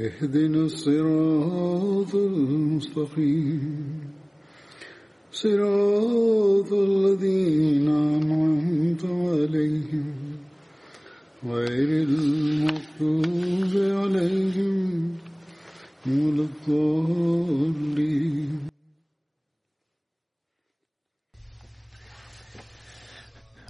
اهدنا الصراط المستقيم. صراط الذين أنعمت عليهم غير المغضوب عليهم ولا الضالين.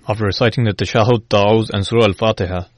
After reciting the Tashahud, Ta'awuz and Surah Al-Fatiha,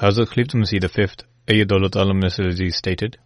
Hazrat Khalifah Masih V, Ayyadullah Alam Nasir stated,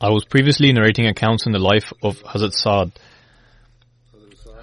I was previously narrating accounts in the life of Hazrat Saad.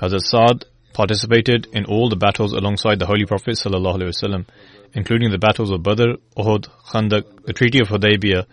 Hazrat Saad participated in all the battles alongside the Holy Prophet ﷺ, including the battles of Badr, Uhud, Khandaq, the Treaty of Hudaybiyah,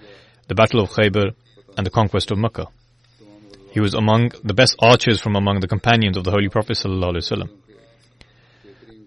the Battle of Khaybar, and the conquest of Makkah. He was among the best archers from among the companions of the Holy Prophet ﷺ.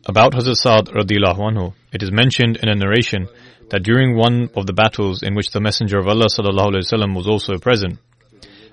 About Hazrat Sa'd radiallahu anhu, it is mentioned in a narration that during one of the battles in which the Messenger of Allah sallallahu alaihi was also present,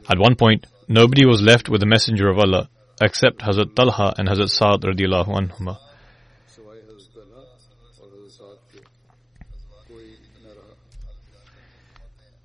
at one point nobody was left with the Messenger of Allah except Hazrat Talha and Hazrat Sa'd radiallahu anhuma.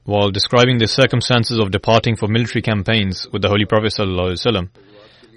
While describing the circumstances of departing for military campaigns with the Holy Prophet sallallahu alaihi wasallam,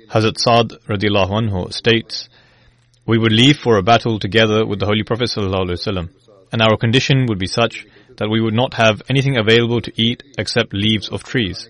Hazrat Sa'd radiallahu anhu states, we would leave for a battle together with the Holy Prophet ﷺ, and our condition would be such that we would not have anything available to eat except leaves of trees.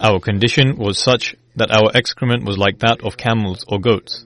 Our condition was such that our excrement was like that of camels or goats.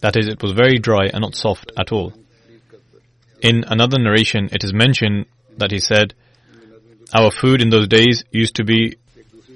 That is, it was very dry and not soft at all. In another narration, it is mentioned that he said, Our food in those days used to be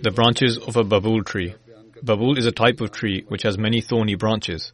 the branches of a babul tree. Babul is a type of tree which has many thorny branches.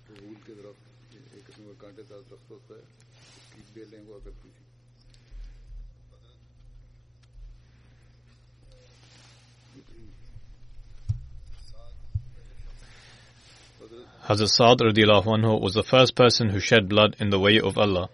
Hazrat Sa'd anhu was the first person who shed blood in the way of Allah.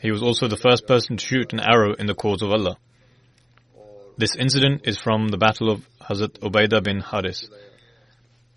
He was also the first person to shoot an arrow in the cause of Allah. This incident is from the battle of Hazrat Ubaidah bin Haris.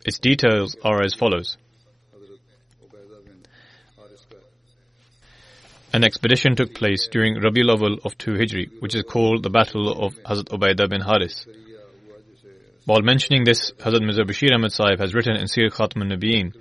Its details are as follows. An expedition took place during Rabiul Awal of 2 Hijri, which is called the Battle of Hazrat Ubaidah bin Haris. While mentioning this, Hazrat Mirza Bashir Ahmad Sahib has written in Sir Khatam al-Nabiyeen,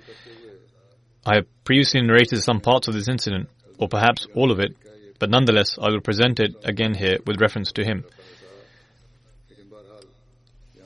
I have previously narrated some parts of this incident, or perhaps all of it, but nonetheless I will present it again here with reference to him.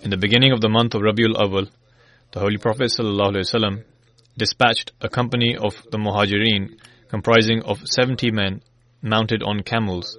In the beginning of the month of Rabiul Awal, the Holy Prophet ﷺ dispatched a company of the Muhajirin comprising of 70 men mounted on camels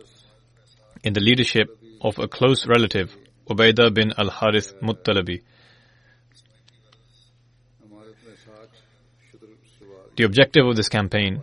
in the leadership of a close relative Ubaidah bin al Harith Muttalabi. The objective of this campaign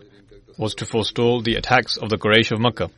was to forestall the attacks of the Quraysh of Makkah.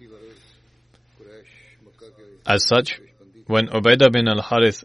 As such, when Ubaidah bin al Harith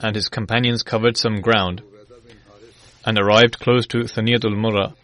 and his companions covered some ground and arrived close to Thaniyatul Murrah,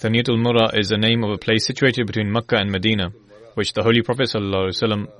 Thaniyatul Murrah is the name of a place situated between Makkah and Medina, which the Holy Prophet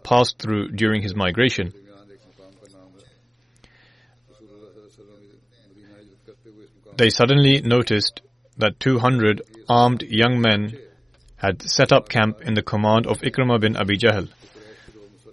passed through during his migration. they suddenly noticed that 200 armed young men had set up camp in the command of Ikrimah bin Abi Jahl.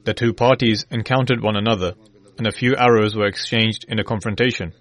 The two parties encountered one another, and a few arrows were exchanged in a confrontation.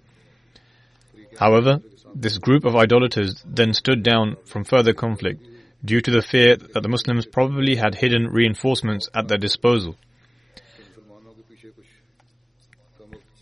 However, this group of idolaters then stood down from further conflict due to the fear that the Muslims probably had hidden reinforcements at their disposal.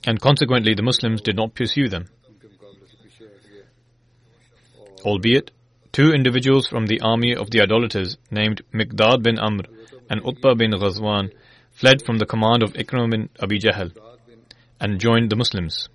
And consequently, the Muslims did not pursue them albeit two individuals from the army of the idolaters named Miqdad bin Amr and Utbah bin Ghazwan fled from the command of Ikrimah bin Abi Jahl and joined the Muslims.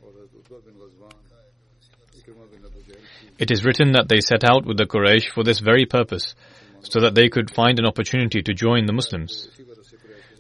It is written that they set out with the Quraysh for this very purpose, so that they could find an opportunity to join the Muslims.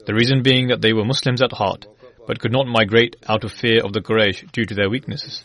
The reason being that they were Muslims at heart, but could not migrate out of fear of the Quraysh due to their weaknesses.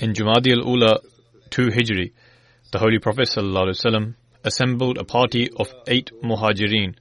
In Jumadi al-Ula 2 Hijri, the Holy Prophet ﷺ assembled a party of eight muhajirin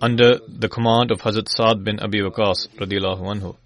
under the command of Hazrat Saad bin Abi Waqas radiallahu anhu.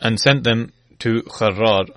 and sent them to Kharrar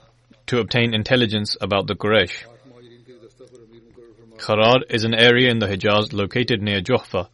to obtain intelligence about the Quraysh. Kharar is an area in the Hijaz located near Johfa.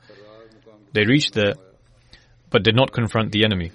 They reached there, but did not confront the enemy.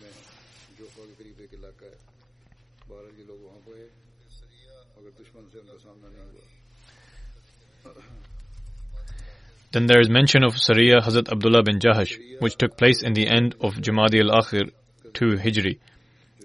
Then there is mention of Sariya Hazrat Abdullah bin Jahash, which took place in the end of Jamadi al-Akhir 2 Hijri.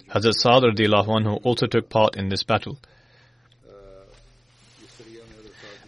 Hazrat Sa'd who also took part in this battle.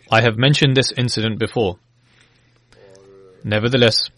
I have mentioned this incident before. Nevertheless,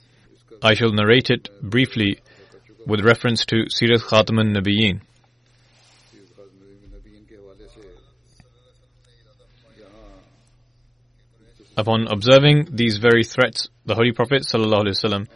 I shall narrate it briefly with reference to Sirat Khatam al-Nabiyyin. Upon observing these very threats, the Holy Prophet ﷺ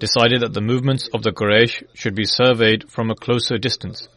decided that the movements of the Quraysh should be surveyed from a closer distance,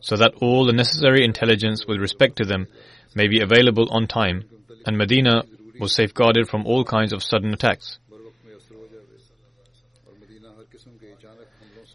so that all the necessary intelligence with respect to them may be available on time and Medina was safeguarded from all kinds of sudden attacks.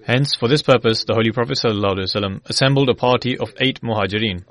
Hence, for this purpose, the Holy Prophet ﷺ assembled a party of eight muhajirin.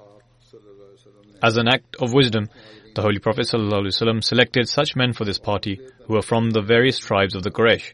As an act of wisdom, the Holy Prophet ﷺ selected such men for this party who were from the various tribes of the Quraysh.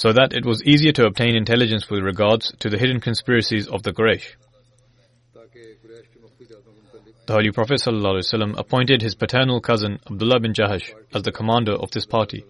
so that it was easier to obtain intelligence with regards to the hidden conspiracies of the Quraysh. The Holy Prophet ﷺ appointed his paternal cousin Abdullah bin Jahash as the commander of this party.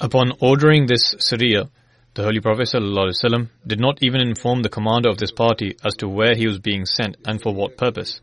Upon ordering this Sariya, the Holy Prophet ﷺ did not even inform the commander of this party as to where he was being sent and for what purpose.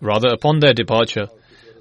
Rather, upon their departure,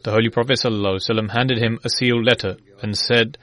the Holy Prophet ﷺ handed him a sealed letter and said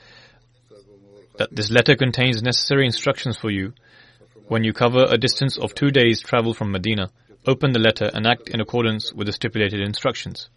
that this letter contains necessary instructions for you. When you cover a distance of two days' travel from Medina, open the letter and act in accordance with the stipulated instructions.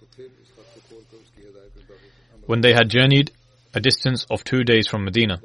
When they had journeyed a distance of two days from Medina,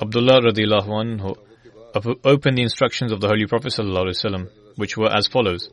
Abdullah anhu opened the instructions of the Holy Prophet wasallam, which were as follows.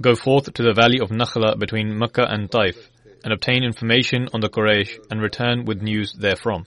Go forth to the valley of Nakhla between Mecca and Taif, and obtain information on the Quraysh and return with news therefrom.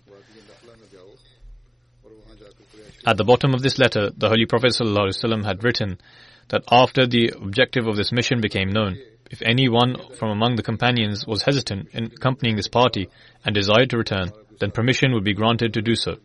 At the bottom of this letter, the Holy Prophet ﷺ had written that after the objective of this mission became known, if any one from among the companions was hesitant in accompanying this party and desired to return, then permission would be granted to do so.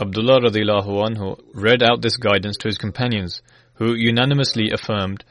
Abdullah radiallahu anhu read out this guidance to his companions, who unanimously affirmed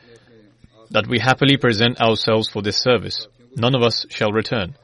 that we happily present ourselves for this service. None of us shall return.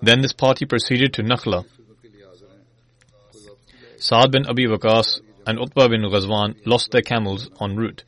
Then this party proceeded to Nakhla. Saad bin Abi Waqas and Utbah bin Ghazwan lost their camels en route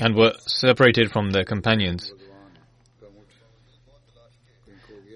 and were separated from their companions.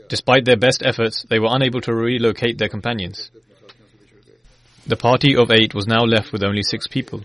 Despite their best efforts, they were unable to relocate their companions. The party of eight was now left with only six people.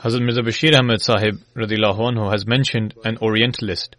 Hazrat Mirza Bashir Ahmad Sahib anhu, has mentioned an Orientalist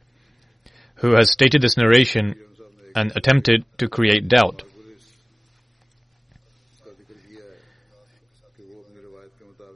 who has stated this narration and attempted to create doubt.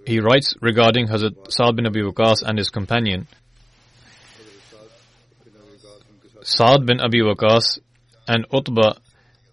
He writes regarding Hazrat Sa'd bin Abi Waqas and his companion Saad bin Abi Waqas and Utbah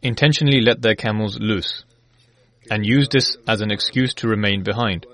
intentionally let their camels loose and used this as an excuse to remain behind.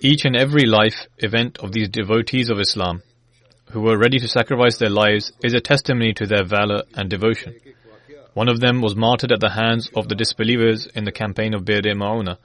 Each and every life event of these devotees of Islam who were ready to sacrifice their lives is a testimony to their valor and devotion. One of them was martyred at the hands of the disbelievers in the campaign of Bir Mauna,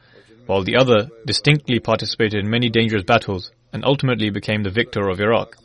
while the other distinctly participated in many dangerous battles and ultimately became the victor of Iraq.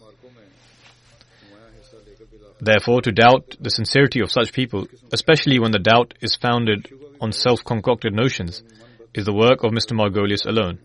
Therefore, to doubt the sincerity of such people, especially when the doubt is founded on self-concocted notions, is the work of Mr. Margoliouth alone.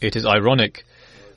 It is ironic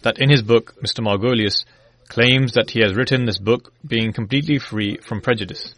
that in his book, Mr. Margoliouth claims that he has written this book being completely free from prejudice.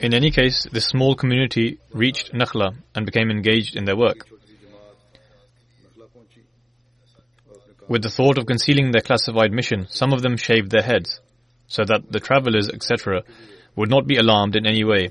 In any case, this small community reached Nakhla and became engaged in their work. With the thought of concealing their classified mission, some of them shaved their heads, so that the travelers, etc., would not be alarmed in any way,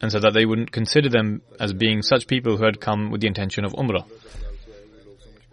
and so that they wouldn't consider them as being such people who had come with the intention of Umrah.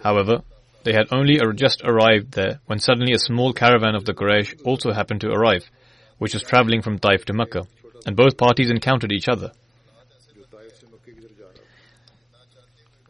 However, they had only just arrived there when suddenly a small caravan of the Quraysh also happened to arrive, which was traveling from Taif to Mecca, and both parties encountered each other.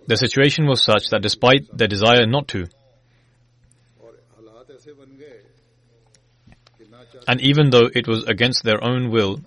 The situation was such that despite their desire not to, And even though it was against their own will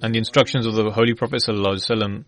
and the instructions of the Holy Prophet ﷺ,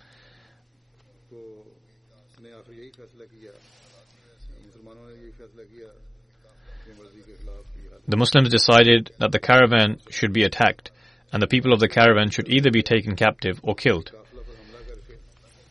the Muslims decided that the caravan should be attacked and the people of the caravan should either be taken captive or killed.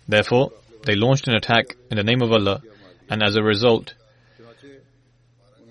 Therefore, they launched an attack in the name of Allah and as a result,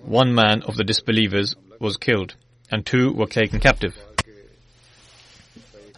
one man of the disbelievers was killed and two were taken captive.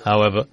However,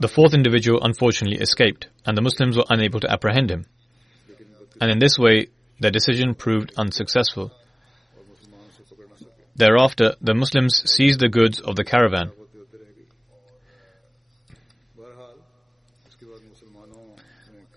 the fourth individual unfortunately escaped, and the Muslims were unable to apprehend him. And in this way, their decision proved unsuccessful. Thereafter, the Muslims seized the goods of the caravan.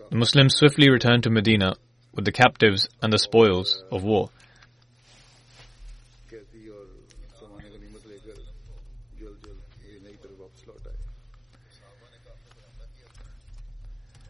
The Muslims swiftly returned to Medina with the captives and the spoils of war.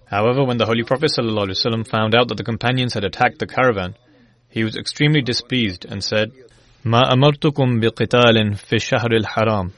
However, when the Holy Prophet ﷺ found out that the companions had attacked the caravan, he was extremely displeased and said, "Ma amartukum biqitalin fi shahr al-haram."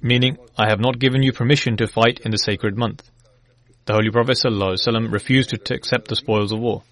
Meaning, I have not given you permission to fight in the sacred month. The Holy Prophet ﷺ refused to accept the spoils of war.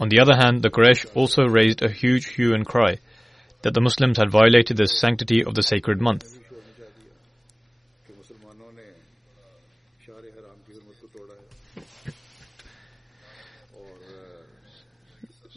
On the other hand, the Quraysh also raised a huge hue and cry that the Muslims had violated the sanctity of the sacred month.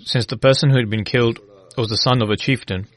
Since the person who had been killed was the son of a chieftain,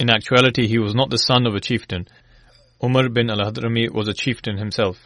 In actuality, he was not the son of a chieftain. Amr bin al-Hadrami was a chieftain himself.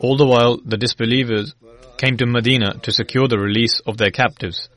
All the while, the disbelievers came to Medina to secure the release of their captives.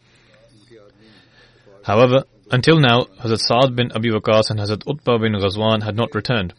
However, until now, Hazrat Sa'ad bin Abi Waqas and Hazrat Utbah bin Ghazwan had not returned.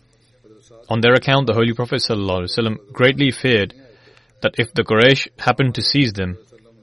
On their account, the Holy Prophet ﷺ greatly feared that if the Quraysh happened to seize them,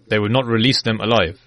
they would not release them alive.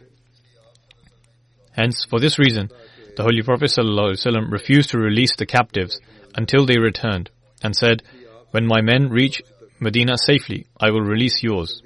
Hence, for this reason, the Holy Prophet ﷺ refused to release the captives until they returned, and said, When my men reach Medina safely, I will release yours.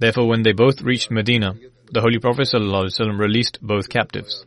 Therefore, when they both reached Medina, the Holy Prophet ﷺ released both captives.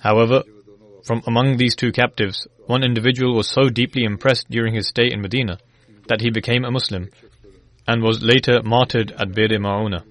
However, from among these two captives, one individual was so deeply impressed during his stay in Medina that he became a Muslim and was later martyred at Bir Mauna.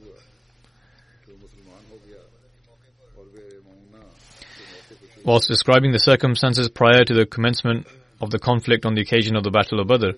Whilst describing the circumstances prior to the commencement of the conflict on the occasion of the Battle of Badr,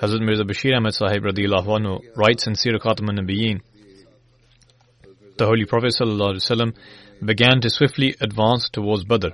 Hazrat Mirza Bashir Ahmad Sahib anhu writes in Sirah Khatam Nabiyeen, the Holy Prophet ﷺ began to swiftly advance towards Badr.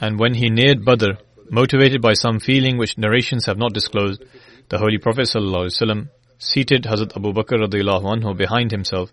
And when he neared Badr, Motivated by some feeling which narrations have not disclosed, the Holy Prophet ﷺ seated Hazrat Abu Bakr radiallahu anhu behind himself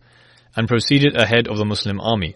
and proceeded ahead of the Muslim army.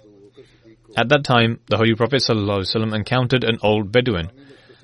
At that time, the Holy Prophet ﷺ encountered an old Bedouin,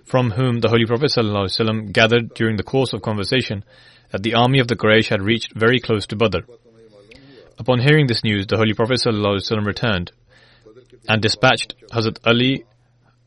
from whom the Holy Prophet ﷺ gathered during the course of conversation that the army of the Quraysh had reached very close to Badr. Upon hearing this news, the Holy Prophet ﷺ returned and dispatched Hazrat Ali,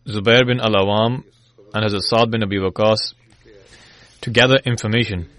Zubair bin al-Awam, and Hazrat Saad bin Abi Waqas to gather information.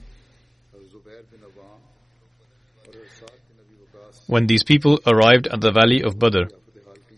When these people arrived at the valley of Badr,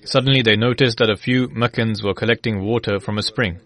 suddenly they noticed that a few Meccans were collecting water from a spring.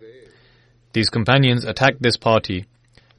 These companions attacked this party,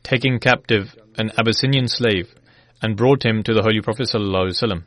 taking captive an Abyssinian slave, and brought him to the Holy Prophet ﷺ.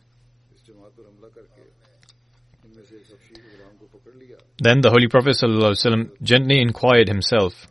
Then the Holy Prophet ﷺ gently inquired himself,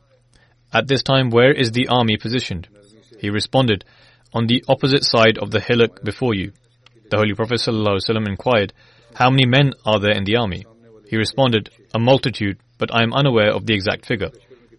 At this time, where is the army positioned? He responded, On the opposite side of the hillock before you. The Holy Prophet ﷺ inquired, How many men are there in the army? He responded, A multitude, but I am unaware of the exact figure.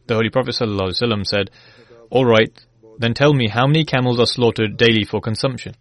The Holy Prophet ﷺ said, All right, then tell me how many camels are slaughtered daily for consumption?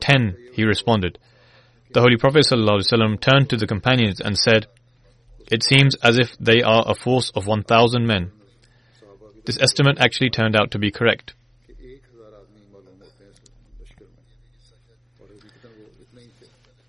Ten, he responded. The Holy Prophet ﷺ turned to the companions and said, It seems as if they are a force of 1,000 men. This estimate actually turned out to be correct.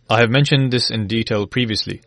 I have mentioned this in detail previously.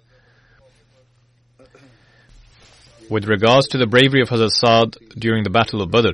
With regards to the bravery of Hazrat Saad during the Battle of Badr,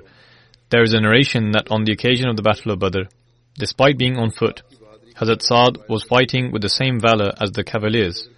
there is a narration that on the occasion of the Battle of Badr, despite being on foot, Hazrat Saad was fighting with the same valor as the cavaliers.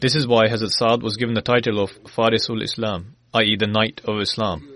This is why Hazrat Saad was given the title of Farisul Islam, i.e., the Knight of Islam.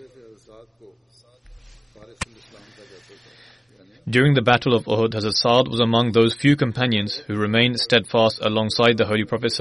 During the Battle of Uhud, Hazrat Saad was among those few companions who remained steadfast alongside the Holy Prophet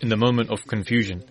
in the moment of confusion.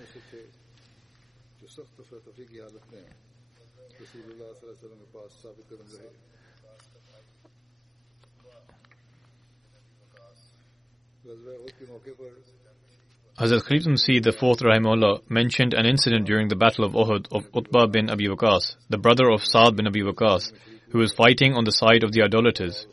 Hazrat Khalid Masih the fourth Rahimullah mentioned an incident during the Battle of Uhud of Utbah bin Abi Waqas, the brother of Saad bin Abi Waqas, who was fighting on the side of the idolaters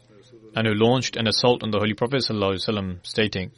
and who launched an assault on the Holy Prophet ﷺ, stating,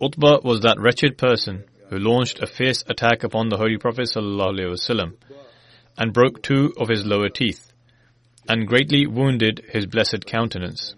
Utbah was that wretched person who launched a fierce attack upon the Holy Prophet ﷺ and broke two of his lower teeth and greatly wounded his blessed countenance.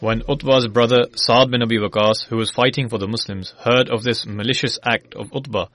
When Utbah's brother Saad bin Abi Waqas, who was fighting for the Muslims, heard of this malicious act of Utbah,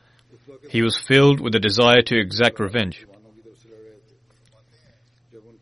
he was filled with a desire to exact revenge.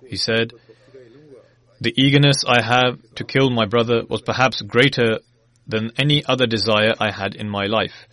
He said, The eagerness I have to kill my brother was perhaps greater than any other desire I had in my life.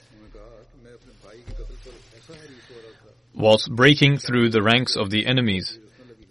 Whilst breaking through the ranks of the enemies,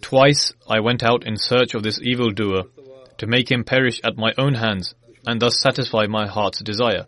twice I went out in search of this evildoer to make him perish at my own hands and thus satisfy my heart's desire.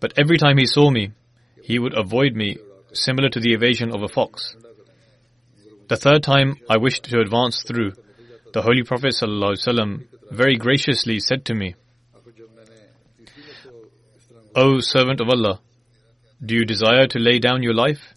But every time he saw me, he would avoid me, similar to the evasion of a fox. The third time I wished to advance through, the Holy Prophet ﷺ very graciously said to me, O servant of Allah, do you desire to lay down your life?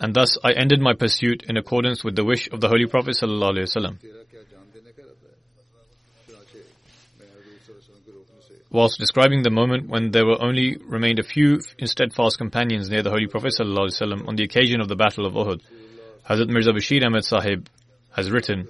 And thus I ended my pursuit in accordance with the wish of the Holy Prophet ﷺ. whilst describing the moment when there were only remained a few steadfast companions near the Holy Prophet ﷺ on the occasion of the Battle of Uhud, Hazrat Mirza Bashir Ahmed Sahib has written,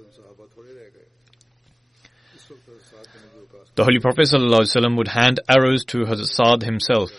The Holy Prophet ﷺ would hand arrows to Hazrat Saad himself,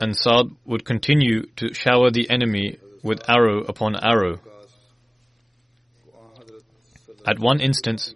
and Saad would continue to shower the enemy with arrow upon arrow. At one instance,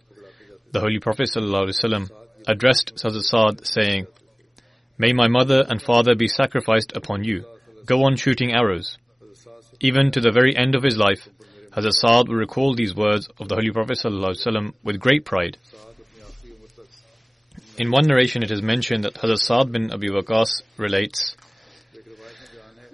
the Holy Prophet ﷺ addressed Hazrat Saad saying, May my mother and father be sacrificed upon you. Go on shooting arrows. Even to the very end of his life, Hazrat Saad will recall these words of the Holy Prophet ﷺ with great pride. in one narration, it is mentioned that Hazrat Saad bin Abi Waqas relates,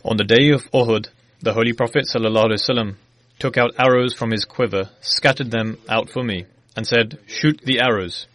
On the day of Uhud, the Holy Prophet ﷺ took out arrows from his quiver, scattered them out for me, and said, Shoot the arrows.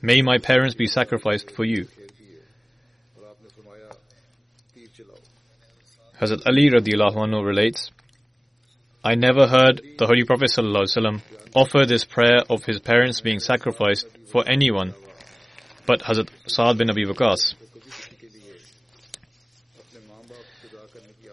May my parents be sacrificed for you. Hazrat Ali radiallahu anhu relates, I never heard the Holy Prophet ﷺ offer this prayer of his parents being sacrificed for anyone but Hazrat Saad bin Abi Waqas.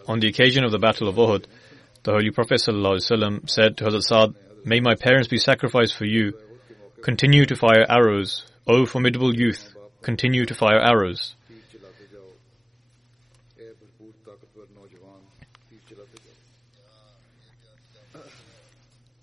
On the occasion of the Battle of Uhud, the Holy Prophet ﷺ said to Hazrat Saad, May my parents be sacrificed for you. Continue to fire arrows. O formidable youth, continue to fire arrows.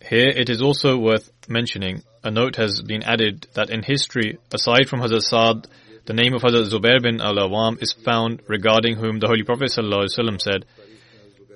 Here it is also worth mentioning, a note has been added that in history, aside from Hazrat Saad, the name of Hazrat Zubair bin al-Awam is found regarding whom the Holy Prophet ﷺ said,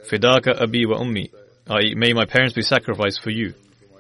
Fidaka abi wa ummi, i.e., may my parents be sacrificed for you.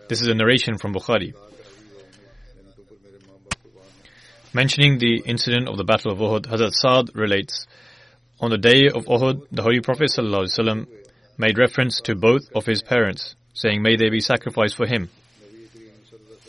This is a narration from Bukhari. Mentioning the incident of the Battle of Uhud, Hazrat Saad relates, On the day of Uhud, the Holy Prophet ﷺ made reference to both of his parents, saying, May they be sacrificed for him.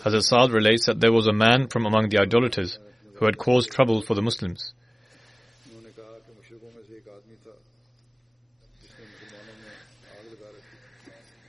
Hazrat Saad relates that there was a man from among the idolaters who had caused trouble for the Muslims.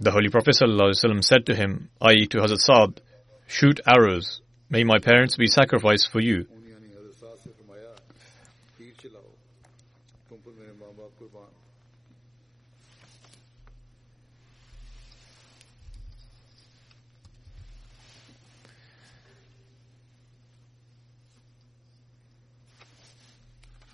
The Holy Prophet said to him, i.e. to Hazrat Saad, shoot arrows, may my parents be sacrificed for you.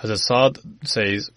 Hazrat Saad says,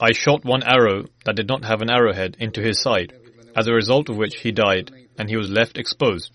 I shot one arrow that did not have an arrowhead into his side, as a result of which he died, and he was left exposed.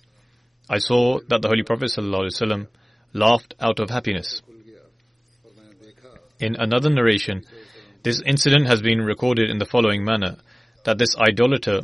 I saw that the Holy Prophet ﷺ laughed out of happiness. In another narration, this incident has been recorded in the following manner, that this idolater,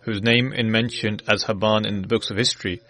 whose name is mentioned as Haban in the books of history,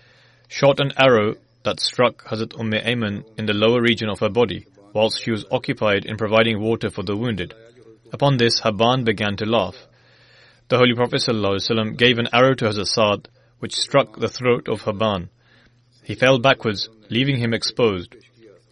shot an arrow that struck Hazrat Umm Ayman in the lower region of her body, whilst she was occupied in providing water for the wounded. Upon this, Haban began to laugh. The Holy Prophet ﷺ gave an arrow to Hazrat Saad, which struck the throat of Haban. He fell backwards, leaving him exposed,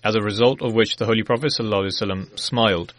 as a result of which the Holy Prophet ﷺ smiled.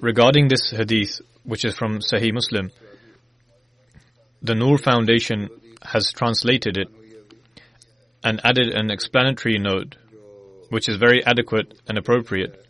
Regarding this hadith, which is from Sahih Muslim, the Noor Foundation has translated it and added an explanatory note which is very adequate and appropriate.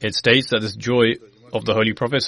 It states that this joy of the Holy Prophet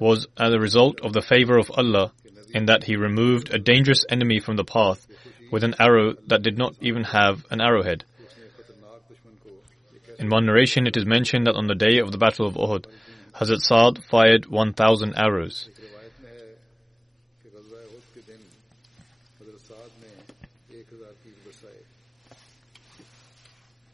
was as a result of the favor of Allah in that he removed a dangerous enemy from the path with an arrow that did not even have an arrowhead. In one narration, it is mentioned that on the day of the Battle of Uhud, Hazrat Saad fired 1,000 arrows.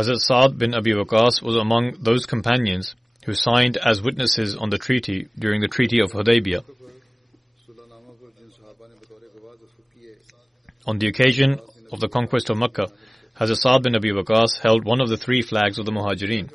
Hazrat Saad bin Abi Waqas was among those companions who signed as witnesses on the treaty during the Treaty of Hudaybiyah. On the occasion of the conquest of Mecca, Hazrat bin Abi Waqas held one of the three flags of the Muhajirin.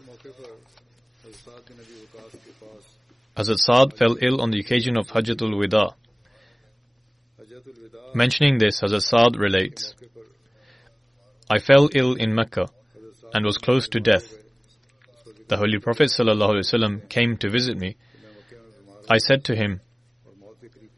Hazrat Saad fell ill on the occasion of Hajjatul Wida. Mentioning this, Hazrat relates, I fell ill in Mecca and was close to death. The Holy Prophet ﷺ came to visit me. I said to him,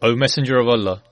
O Messenger of Allah,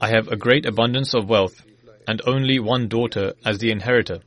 I have a great abundance of wealth and only one daughter as the inheritor.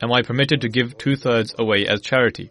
Am I permitted to give two thirds away as charity?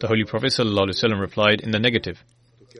The Holy Prophet ﷺ replied in the negative.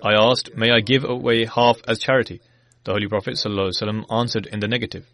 I asked, May I give away half as charity? The Holy Prophet ﷺ answered in the negative.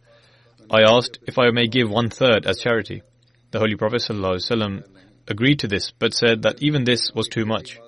I asked if I may give one third as charity. The Holy Prophet ﷺ agreed to this, but said that even this was too much.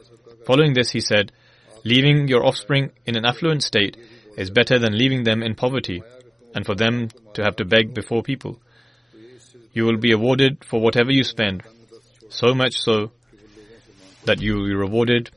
Following this, he said, Leaving your offspring in an affluent state is better than leaving them in poverty and for them to have to beg before people. You will be awarded for whatever you spend, so much so that you will be rewarded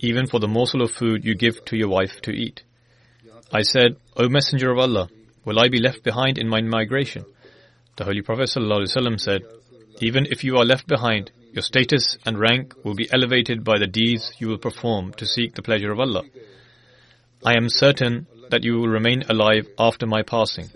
even for the morsel of food you give to your wife to eat. I said, O Messenger of Allah, will I be left behind in my migration? The Holy Prophet ﷺ said, Even if you are left behind, your status and rank will be elevated by the deeds you will perform to seek the pleasure of Allah. I am certain that you will remain alive after my passing.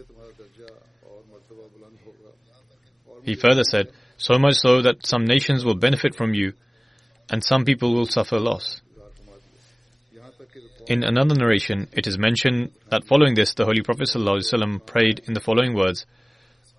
He further said, so much so that some nations will benefit from you and some people will suffer loss. In another narration, it is mentioned that following this, the Holy Prophet ﷺ prayed in the following words,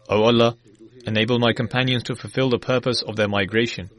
O Allah, enable my companions to fulfill the purpose of their migration,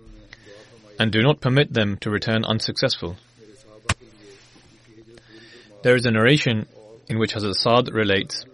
and do not permit them to return unsuccessful. There is a narration in which Hazrat Saad relates,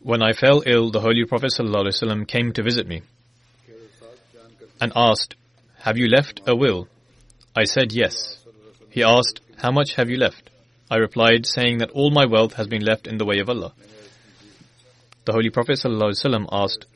When I fell ill, the Holy Prophet ﷺ came to visit me and asked, Have you left a will? I said yes. He asked, How much have you left? I replied, saying that all my wealth has been left in the way of Allah. The Holy Prophet ﷺ asked,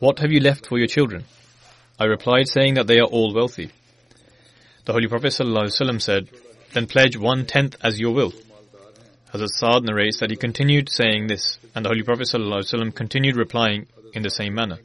What have you left for your children? I replied, saying that they are all wealthy. The Holy Prophet ﷺ said, Then pledge one tenth as your will. Hazrat Saad narrates that he continued saying this, and the Holy Prophet ﷺ continued replying in the same manner.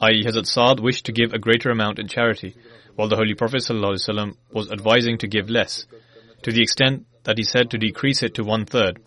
I.e., Hazrat Saad wished to give a greater amount in charity, while the Holy Prophet ﷺ was advising to give less, to the extent that he said to decrease it to one third,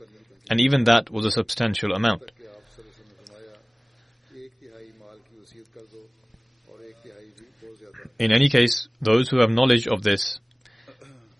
and even that was a substantial amount. In any case, those who have knowledge of this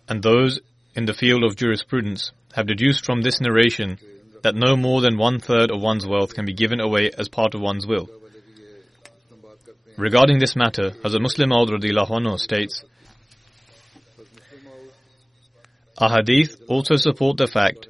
and those in the field of jurisprudence have deduced from this narration that no more than one third of one's wealth can be given away as part of one's will. Regarding this matter, Hazrat Musleh Maud states, Ahadith also support the fact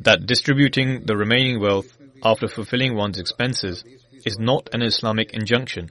that distributing the remaining wealth after fulfilling one's expenses is not an Islamic injunction.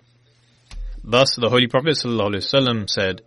Thus, the Holy Prophet ﷺ said,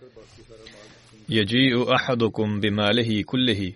يجيء أحدكم بماله كله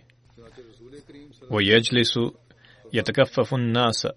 ويجلس يتكفف الناس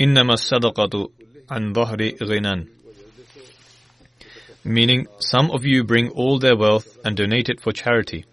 إنما الصدقة عن ظهر غنى Meaning, some of you bring all their wealth and donate it for charity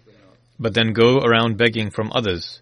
but then go around begging from others.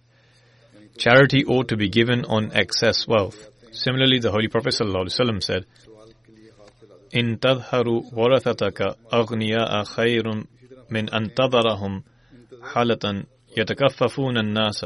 Charity ought to be given on excess wealth. Similarly, the Holy Prophet ﷺ said, إن تظهر ورثتك أغنياء خير من أن تظهرهم حالة يتكففون الناس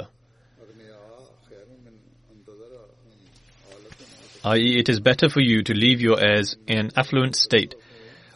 i.e., it is better for you to leave your heirs in an affluent state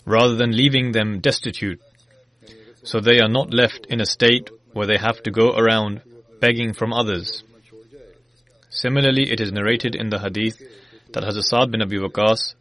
rather than leaving them destitute, so they are not left in a state where they have to go around begging from others. Similarly, it is narrated in the hadith that Hazrat Sa'd bin Abi Waqas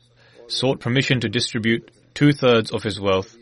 sought permission to distribute two thirds of his wealth,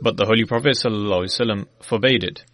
but the Holy Prophet ﷺ forbade it.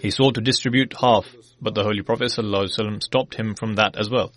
He sought to distribute half, but the Holy Prophet ﷺ stopped him from that as well.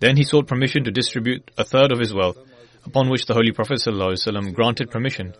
Then he sought permission to distribute a third of his wealth, upon which the Holy Prophet ﷺ granted permission,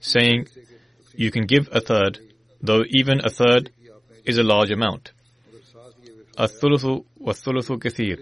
saying, You can give a third, though even a third is a large amount. الثلث والثلث كثير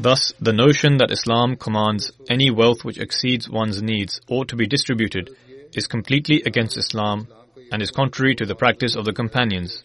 Thus, the notion that Islam commands any wealth which exceeds one's needs ought to be distributed is completely against Islam and is contrary to the practice of the companions.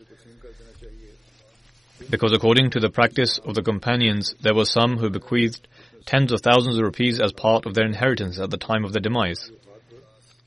Because according to the practice of the companions, there were some who bequeathed tens of thousands of rupees as part of their inheritance at the time of their demise.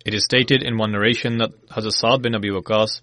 It is stated in one narration that Hazrat Sa'd bin Abi Waqas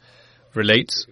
relates,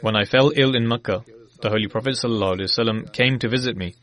When I fell ill in Mecca, the Holy Prophet ﷺ came to visit me.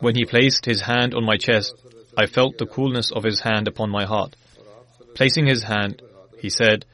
When he placed his hand on my chest, I felt the coolness of his hand upon my heart. Placing his hand, he said,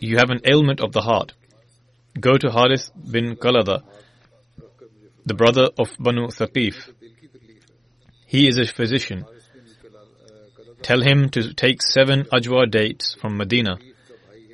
You have an ailment of the heart. Go to Harith bin Qalada, the brother of Banu Thaqif. He is a physician. Tell him to take seven ajwa dates from Medina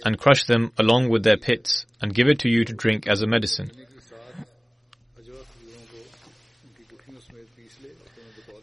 and crush them along with their pits and give it to you to drink as a medicine.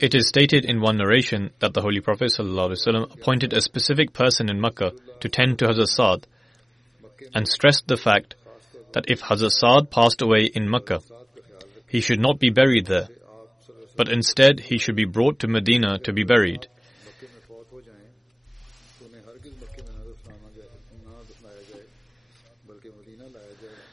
It is stated in one narration that the Holy Prophet ﷺ appointed a specific person in Makkah to tend to Hazrat Saad and stressed the fact that if Hazrat Saad passed away in Makkah, he should not be buried there, but instead he should be brought to Medina to be buried.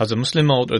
Hazrat Musleh Maud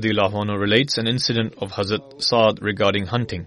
relates an incident of Hazrat Saad regarding hunting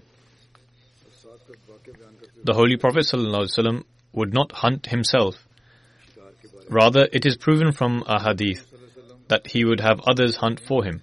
the Holy Prophet ﷺ would not hunt himself. Rather, it is proven from a hadith that he would have others hunt for him.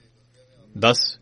Thus,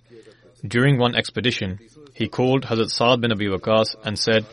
during one expedition, he called Hazrat Sa'd bin Abi Waqas and said,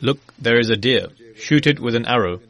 Look, there is a deer, shoot it with an arrow.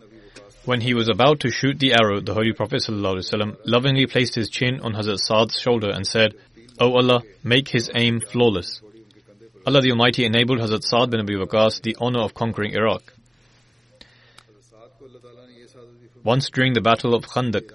When he was about to shoot the arrow, the Holy Prophet ﷺ lovingly placed his chin on Hazrat Sa'd's shoulder and said, O oh Allah, make his aim flawless. Allah the Almighty enabled Hazrat Saad bin Abi Waqas the honor of conquering Iraq. Once during the Battle of Khandak,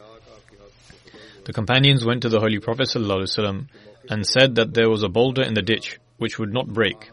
the companions went to the Holy Prophet ﷺ and said that there was a boulder in the ditch which would not break.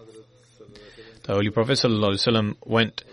The Holy Prophet ﷺ went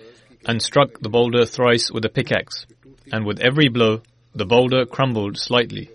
and struck the boulder thrice with a pickaxe, and with every blow, the boulder crumbled slightly.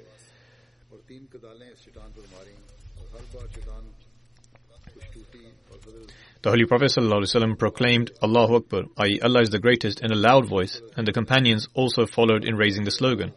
The Holy Prophet ﷺ proclaimed, Allahu Akbar, i.e. Allah is the greatest, in a loud voice, and the companions also followed in raising the slogan.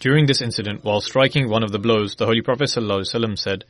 During this incident, while striking one of the blows, the Holy Prophet ﷺ said,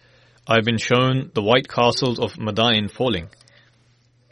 I have been shown the white castles of Madain falling.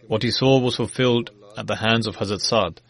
What he saw was fulfilled at the hands of Hazrat Saad.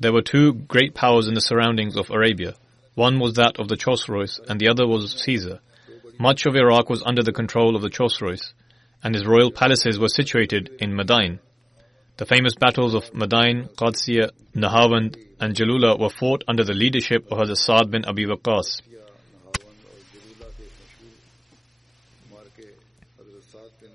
There were two great powers in the surroundings of Arabia. One was that of the Chosroes, and the other was Caesar. Much of Iraq was under the control of the Chosroes, and his royal palaces were situated in Madain. The famous battles of Madain, Qadsiyah, Nahawand, and Jalula were fought under the leadership of Hazrat Sa'd bin Abi Waqqas.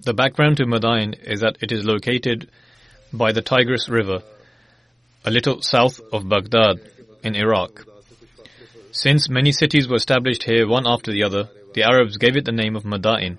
The background to Madain is that it is located by the Tigris River, a little south of Baghdad in Iraq. Since many cities were established here one after the other, the Arabs gave it the name of Madain,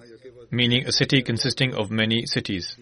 meaning a city consisting of many cities.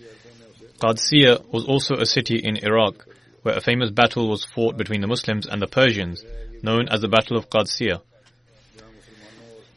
Qadsiya was also a city in Iraq, where a famous battle was fought between the Muslims and the Persians, known as the Battle of Qadsiya.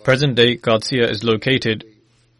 Present day Qadsiya is located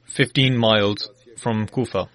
15 miles from Kufa.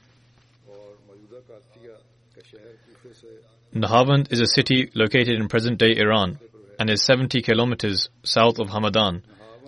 Nahavand is a city located in present day Iran, and is 70 kilometers south of Hamadan,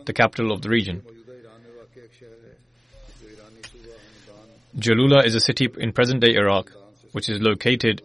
the capital of the region. Jalula is a city in present day Iraq, which is located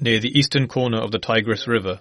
near the eastern corner of the Tigris River.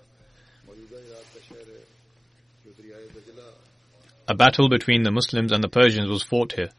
A battle between the Muslims and the Persians was fought here.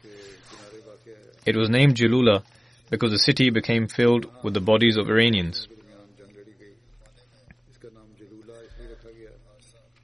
It was named Jalula because the city became filled with the bodies of Iranians.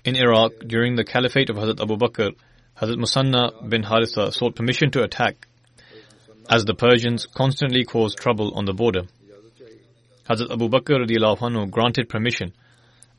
in Iraq during the caliphate of Hazrat Abu Bakr, Hazrat Musanna bin Haritha sought permission to attack, as the Persians constantly caused trouble on the border. Hazrat Abu Bakr anhu granted permission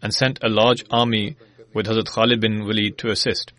and sent a large army with Hazrat Khalid bin Walid to assist.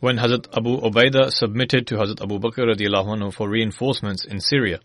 When Hazrat Abu Ubaidah submitted to Hazrat Abu Bakr anhu for reinforcements in Syria,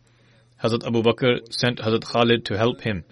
Hazrat Abu Bakr sent Hazrat Khalid to help him,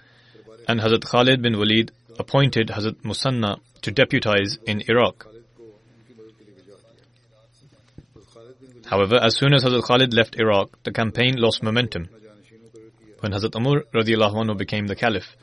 and Hazrat Khalid bin Walid appointed Hazrat Musanna to deputize in Iraq. However, as soon as Hazrat Khalid left Iraq, the campaign lost momentum. When Hazrat Umar radiallahu became the caliph,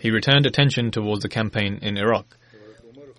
he returned attention towards the campaign in Iraq.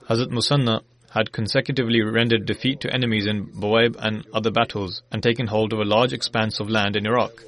Hazrat Musanna had consecutively rendered defeat to enemies in Buwaib and other battles and taken hold of a large expanse of land in Iraq.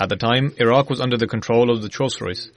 At the time, Iraq was under the control of the Chosroes.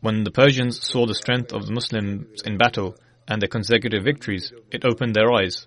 When the Persians saw the strength of the Muslims in battle and their consecutive victories, it opened their eyes.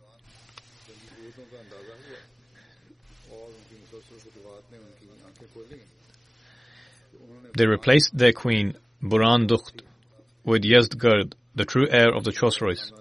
They replaced their queen, Buran Dukht, with Yezdgird, the true heir of the Chosroes.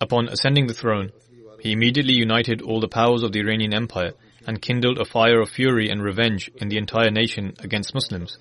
Upon ascending the throne, he immediately united all the powers of the Iranian Empire – and kindled a fire of fury and revenge in the entire nation against Muslims.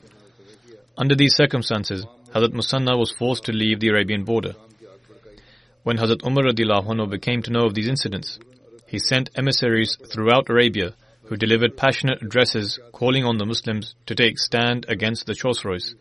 Under these circumstances, Hazrat Musanna was forced to leave the Arabian border. When Hazrat Umar anhu became to know of these incidents, he sent emissaries throughout Arabia who delivered passionate addresses calling on the Muslims to take stand against the Chosroes.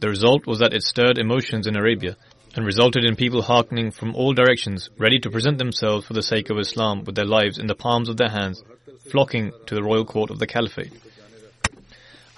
The result was that it stirred emotions in Arabia and resulted in people hearkening from all directions, ready to present themselves for the sake of Islam with their lives in the palms of their hands, flocking to the royal court of the Caliphate.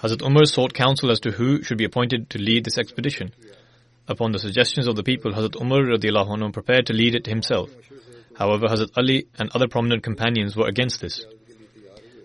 Hazrat Umar sought counsel as to who should be appointed to lead this expedition. Upon the suggestions of the people, Hazrat Umar anhu prepared to lead it himself. However, Hazrat Ali and other prominent companions were against this.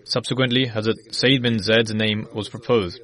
Subsequently, Hazrat Saeed bin Zaid's name was proposed.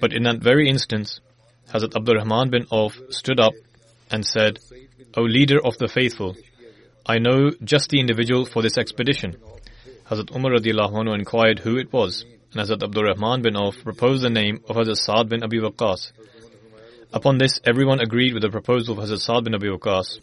But in that very instance, Hazrat Abdul Rahman bin Auf stood up and said, O leader of the faithful, I know just the individual for this expedition. Hazrat Umar anhu inquired who it was and Hazrat Abdul Rahman bin Auf proposed the name of Hazrat Saad bin Abi Waqqas. Upon this, everyone agreed with the proposal of Hazrat Saad bin Abi Waqqas.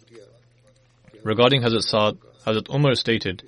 Regarding Hazrat Saad, Hazrat Umar stated,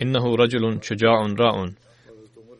Innahu rajulun shuja'un ra'un,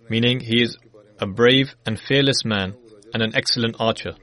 meaning he is a brave and fearless man and an excellent archer.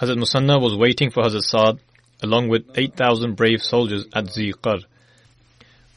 Hazrat Musanna was waiting for Hazrat Saad along with 8,000 brave soldiers at Ziqar,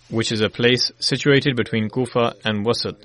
which is a place situated between Kufa and Wasat.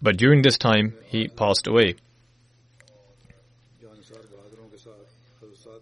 But during this time, he passed away.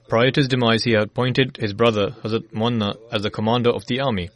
Prior to his demise, he had appointed his brother, Hazrat Muanna, as the commander of the army.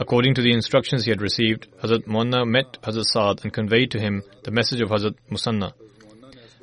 According to the instructions he had received, Hazrat Muanna met Hazrat Saad and conveyed to him the message of Hazrat Musanna.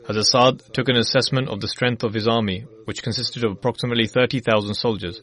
Hazrat took an assessment of the strength of his army, which consisted of approximately 30,000 soldiers.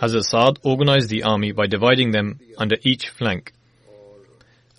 Hazrat Saad organized the army by dividing them under each flank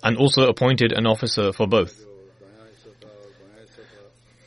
and also appointed an officer for both.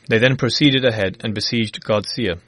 They then proceeded ahead and besieged Qadsiya.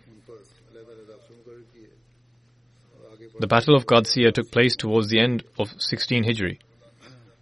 The Battle of Qadsiya took place towards the end of 16 Hijri.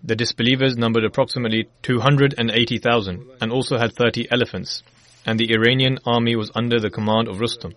The disbelievers numbered approximately 280,000 and also had 30 elephants, and the Iranian army was under the command of Rustam.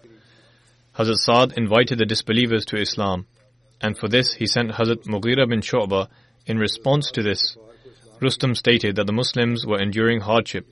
Hazrat Saad invited the disbelievers to Islam, and for this he sent Hazrat Mughira bin Shu'bah. In response to this, Rustam stated that the Muslims were enduring hardship,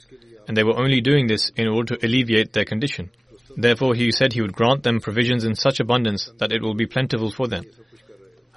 and they were only doing this in order to alleviate their condition. Therefore, he said he would grant them provisions in such abundance that it will be plentiful for them.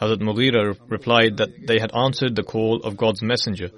Hazrat Mughira replied that they had answered the call of God's messenger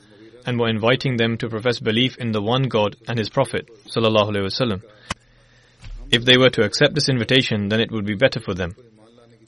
and were inviting them to profess belief in the one God and His Prophet sallallahu If they were to accept this invitation, then it would be better for them.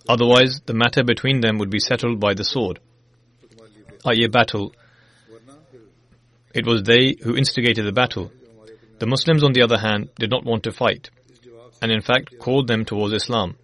Otherwise, the matter between them would be settled by the sword, i.e. battle. It was they who instigated the battle. The Muslims, on the other hand, did not want to fight, and in fact called them towards Islam.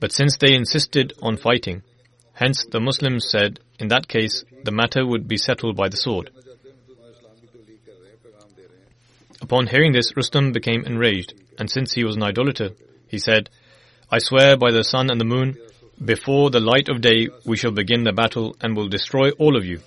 But since they insisted on fighting, Hence, the Muslims said, in that case, the matter would be settled by the sword. Upon hearing this, Rustam became enraged, and since he was an idolater, he said, I swear by the sun and the moon, before the light of day we shall begin the battle and will destroy all of you.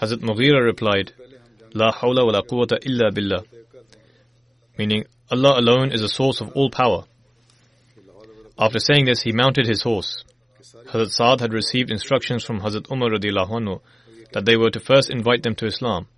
Hazrat Mughira replied, La hawla wa la quwwata illa billah, meaning Allah alone is the source of all power. After saying this, he mounted his horse. Hazrat Saad had received instructions from Hazrat Umar anhu that they were to first invite them to Islam.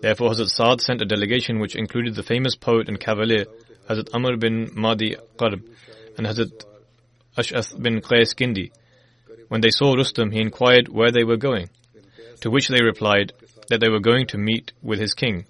Therefore, Hazrat Saad sent a delegation which included the famous poet and cavalier Hazrat Amr bin Madi Qarb and Hazrat Ash'ath bin Qais Kindi. When they saw Rustam, he inquired where they were going, to which they replied that they were going to meet with his king.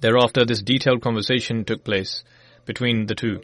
Thereafter, this detailed conversation took place between the two.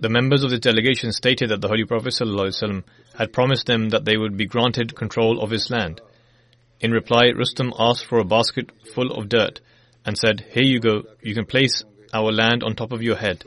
The members of this delegation stated that the Holy Prophet ﷺ had promised them that they would be granted control of his land. In reply, Rustam asked for a basket full of dirt and said, Here you go, you can place our land on top of your head.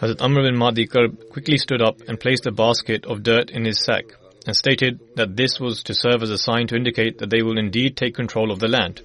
Hazrat Amr bin Mahdi quickly stood up and placed a basket of dirt in his sack and stated that this was to serve as a sign to indicate that they will indeed take control of the land.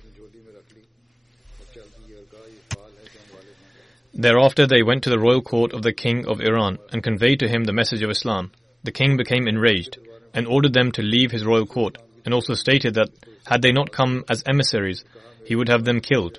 Thereafter they went to the royal court of the king of Iran and conveyed to him the message of Islam. The king became enraged and ordered them to leave his royal court and also stated that had they not come as emissaries, he would have them killed.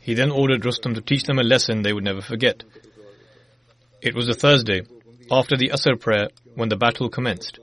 He then ordered Rustam to teach them a lesson they would never forget. It was a Thursday, after the Asr prayer when the battle commenced.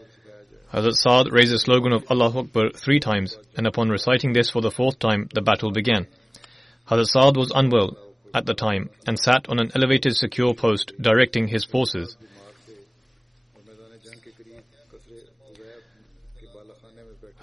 Hazrat Saad raised the slogan of Allah Akbar three times, and upon reciting this for the fourth time, the battle began. Hazrat Saad was unwell at the time and sat on an elevated secure post directing his forces.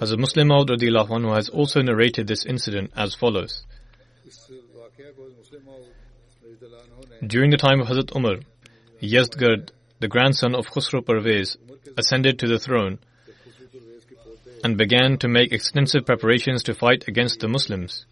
Hazrat Musleh Maud anhu has also narrated this incident as follows. During the time of Hazrat Umar, Yazdgard, the grandson of Khusro Parvez, ascended to the throne and began to make extensive preparations to fight against the Muslims.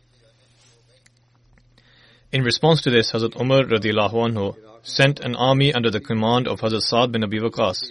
In response to this, Hazrat Umar radiallahu anhu sent an army under the command of Hazrat Saad bin Abi Waqas.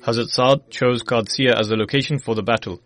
Hazrat Saad chose Qadsiya as the location for the battle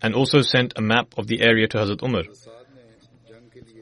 and also sent a map of the area to Hazrat Umar.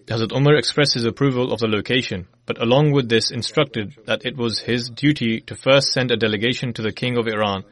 Hazrat Umar expressed his approval of the location, but along with this instructed that it was his duty to first send a delegation to the king of Iran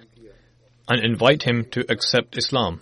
and invite him to accept Islam.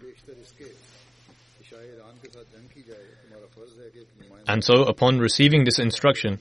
And so, upon receiving this instruction,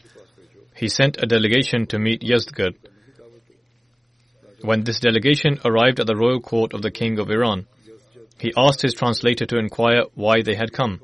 he sent a delegation to meet Yazdgard. When this delegation arrived at the royal court of the king of Iran, he asked his translator to inquire why they had come.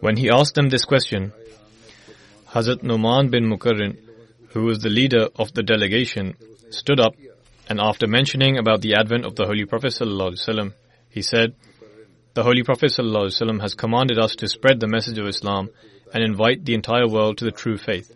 When he asked them this question, Hazrat Numan bin Mukarrin, who was the leader of the delegation, stood up and after mentioning about the advent of the Holy Prophet he said, The Holy Prophet ﷺ has commanded us to spread the message of Islam and invite the entire world to the true faith.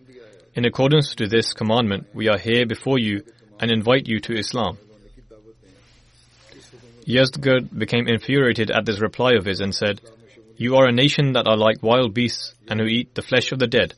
In accordance to this commandment, we are here before you and invite you to Islam. Yazdgard became infuriated at this reply of his and said, You are a nation that are like wild beasts and who eat the flesh of the dead.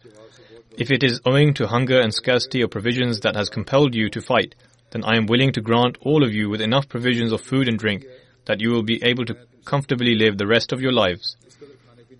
If it is owing to hunger and scarcity of provisions that has compelled you to fight, then I am willing to grant all of you with enough provisions of food and drink that you will be able to comfortably live the rest of your lives.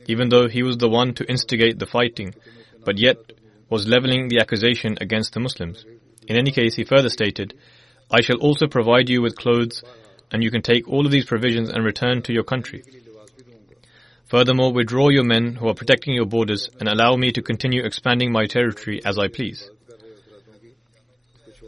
Even though he was the one to instigate the fighting, but yet was leveling the accusation against the Muslims. In any case, he further stated, I shall also provide you with clothes, and you can take all of these provisions and return to your country. Furthermore, withdraw your men who are protecting your borders and allow me to continue expanding my territory as I please.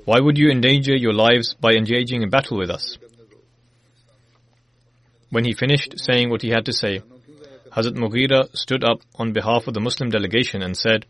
Why would you endanger your lives by engaging in battle with us? When he finished saying what he had to say, Hazrat Mughira stood up on behalf of the Muslim delegation and said,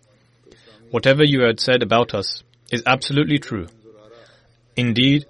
Whatever you had said about us is absolutely true. Indeed,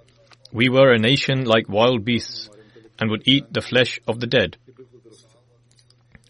we were a nation like wild beasts and would eat the flesh of the dead.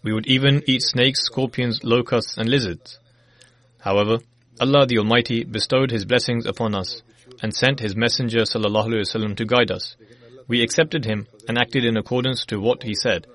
We would even eat snakes, scorpions, locusts, and lizards. However, Allah the Almighty bestowed His blessings upon us and sent His Messenger وسلم, to guide us. We accepted him and acted in accordance to what he said,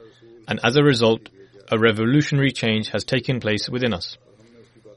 and as a result, a revolutionary change has taken place within us.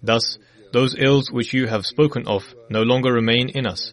Thus, those ills which you have spoken of no longer remain in us,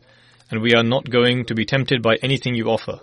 and we are not going to be tempted by anything you offer.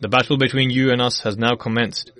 The battle between you and us has now commenced,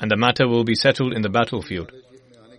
and the matter will be settled in the battlefield.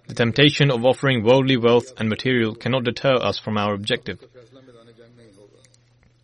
The temptation of offering worldly wealth and material cannot deter us from our objective.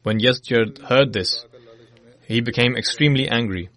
When Yazdgard heard this, he became extremely angry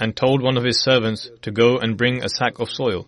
and told one of his servants to go and bring a sack of soil.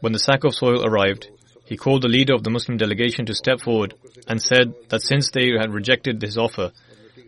When the sack of soil arrived, he called the leader of the Muslim delegation to step forward and said that since they had rejected his offer,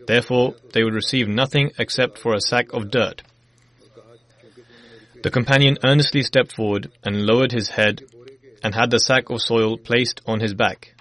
therefore they would receive nothing except for a sack of dirt. The companion earnestly stepped forward and lowered his head and had the sack of soil placed on his back.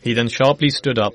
He then sharply stood up,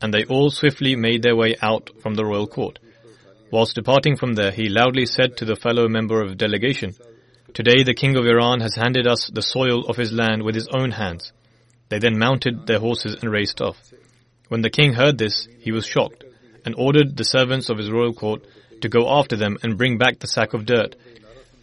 and they all swiftly made their way out from the royal court. Whilst departing from there, he loudly said to the fellow member of delegation, Today the king of Iran has handed us the soil of his land with his own hands. They then mounted their horses and raced off. When the king heard this, he was shocked and ordered the servants of his royal court to go after them and bring back the sack of dirt,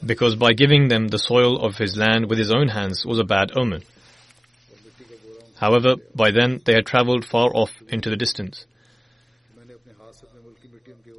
because by giving them the soil of his land with his own hands was a bad omen. However, by then they had traveled far off into the distance.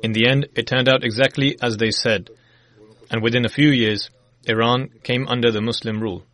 In the end, it turned out exactly as they said, and within a few years, Iran came under the Muslim rule.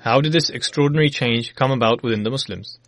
How did this extraordinary change come about within the Muslims?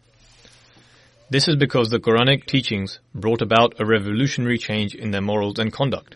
This is because the Quranic teachings brought about a revolutionary change in their morals and conduct.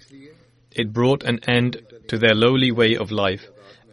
it brought an end to their lowly way of life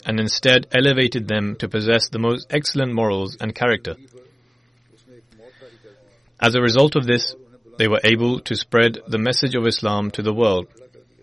and instead elevated them to possess the most excellent morals and character. As a result of this, they were able to spread the message of Islam to the world,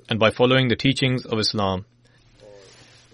and by following the teachings of Islam,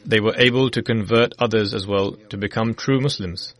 they were able to convert others as well to become true Muslims.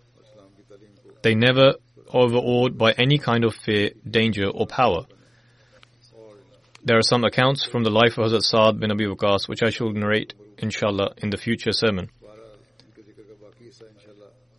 They never overawed by any kind of fear, danger, or power. There are some accounts from the life of Hazrat Saad bin Abi Waqas which I shall narrate, inshallah, in the future sermon.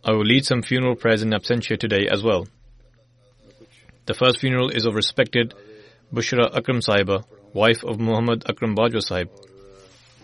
I will lead some funeral prayers in absentia today as well. The first funeral is of respected Bushra Akram Sahiba, wife of Muhammad Akram Bajwa Sahib,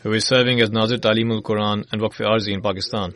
who is serving as Nazir Talimul Quran and Waqf Arzi in Pakistan.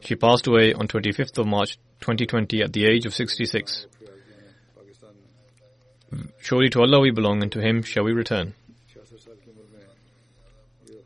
She passed away on 25th of March 2020 at the age of 66. Surely to Allah we belong and to Him shall we return.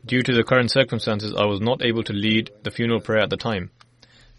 Due to the current circumstances, I was not able to lead the funeral prayer at the time.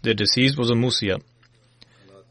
The deceased was a Musia.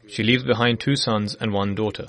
She leaves behind two sons and one daughter.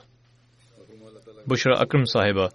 Bushra Akram Sahiba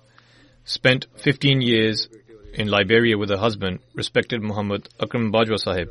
spent 15 years in Liberia with her husband, respected Muhammad Akram Bajwa Sahib.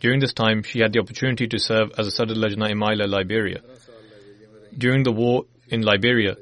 During this time, she had the opportunity to serve as a Sadr Lajna Imaillah Liberia. During the war in Liberia,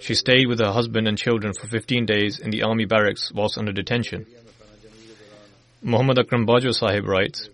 she stayed with her husband and children for 15 days in the army barracks whilst under detention. Muhammad Akram Bajwa Sahib writes,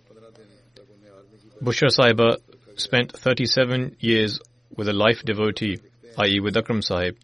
Bushra Sahiba spent 37 years with a life devotee, i.e. with Akram Sahib,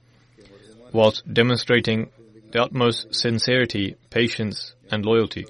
whilst demonstrating the utmost sincerity, patience, and loyalty.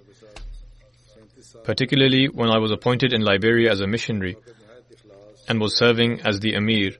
Particularly when I was appointed in Liberia as a missionary and was serving as the Emir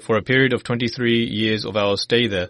For a period of 23 years of our stay there,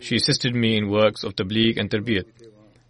she assisted me in works of tabligh and tarbiyat.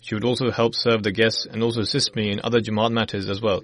She would also help serve the guests and also assist me in other Jamaat matters as well,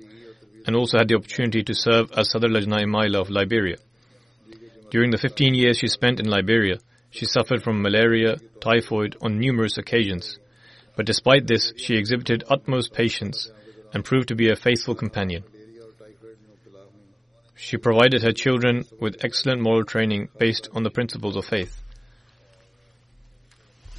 and also had the opportunity to serve as Sadr Lajna Imaillah of Liberia. During the 15 years she spent in Liberia, she suffered from malaria, typhoid on numerous occasions. But despite this, she exhibited utmost patience and proved to be a faithful companion. She provided her children with excellent moral training based on the principles of faith.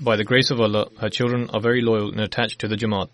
By the grace of Allah, her children are very loyal and attached to the Jamaat.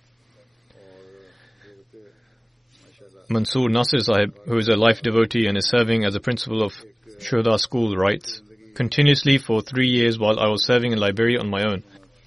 Mansoor Nasir Sahib, who is a life devotee and is serving as a principal of Shuhada School, writes, Continuously for three years while I was serving in Liberia on my own,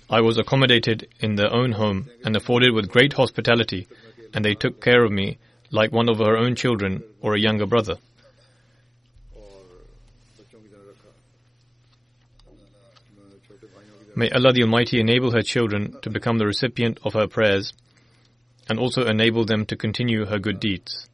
I was accommodated in their own home and afforded with great hospitality, and they took care of me like one of her own children or a younger brother. May Allah the Almighty enable her children to become the recipient of her prayers and also enable them to continue her good deeds.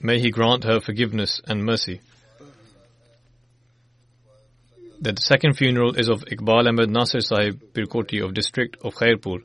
May He grant her forgiveness and mercy. The second funeral is of Iqbal Ahmed Nasir Sahib Pirkoti of district of Khairpur.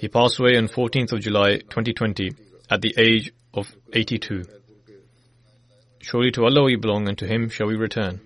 He passed away on 14th of July 2020 at the age of 82. Surely to Allah we belong and to Him shall we return.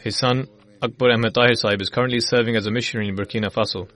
His son Akbar Ahmed Tahir Sahib is currently serving as a missionary in Burkina Faso.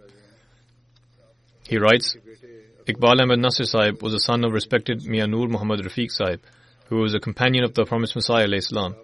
He writes, Iqbal Ahmed Nasir Sahib was the son of respected Mia Nur Muhammad Rafiq Sahib, who was a companion of the promised Messiah Islam.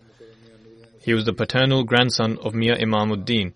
He was the paternal grandson of Mia Imam Uddin,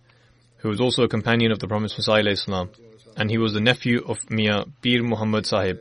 who was also a companion of the promised Messiah Islam, and he was the nephew of Mia Pir Muhammad Sahib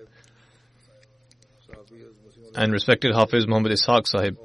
and respected Hafiz Muhammad Ishaq Sahib,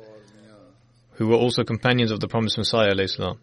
who were also companions of the promised Messiah Islam.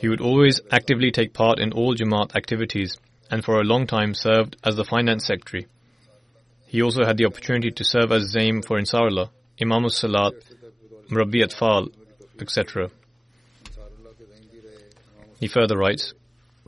He would always actively take part in all Jamaat activities and for a long time served as the finance secretary. He also had the opportunity to serve as Zaim for Ansarullah, Imam Salat, Murabbi Atfal, etc. He further writes,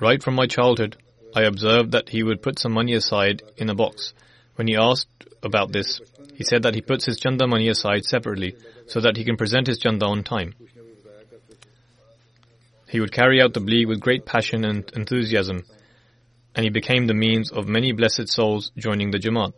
Right from my childhood, I observed that he would put some money aside in a box. When he asked about this, he said that he puts his chanda money aside separately so that he can present his chanda on time. He would carry out the tabligh with great passion and enthusiasm and he became the means of many blessed souls joining the Jamaat.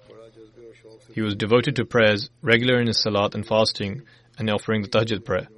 He was devoted to prayers, regular in his salat and fasting, and offering the tahajjud prayer.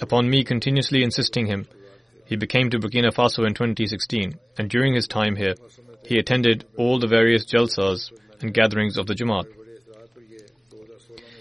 Upon me continuously insisting him, he became to Burkina Faso in 2016, and during his time here, he attended all the various jalsas and gatherings of the Jamaat.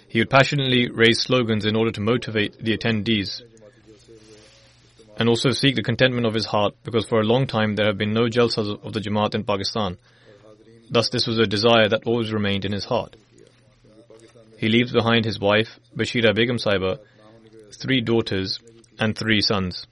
He would passionately raise slogans in order to motivate the attendees and also seek the contentment of his heart because for a long time there have been no jalsas of the Jamaat in Pakistan. Thus, this was a desire that always remained in his heart. He leaves behind his wife, Bashira Begum Saiba, three daughters, and three sons.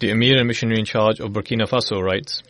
The Emir and missionary in charge of Burkina Faso writes,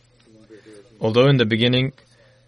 Although in the beginning,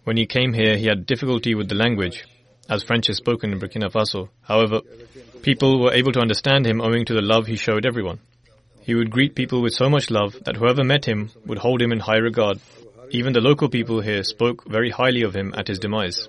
when he came here, he had difficulty with the language, as French is spoken in Burkina Faso. However, people were able to understand him owing to the love he showed everyone. He would greet people with so much love that whoever met him would hold him in high regard. Even the local people here spoke very highly of him at his demise.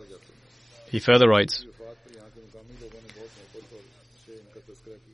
He further writes,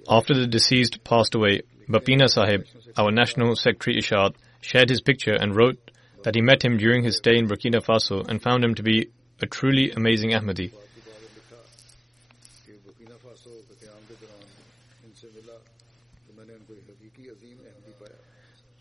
After the deceased passed away, Bapina Sahib, our National Secretary Isha'at, shared his picture and wrote that he met him during his stay in Burkina Faso and found him to be a truly amazing Ahmadi.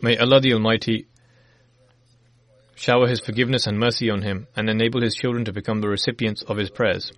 May Allah the Almighty shower His forgiveness and mercy on him and enable his children to become the recipients of his prayers.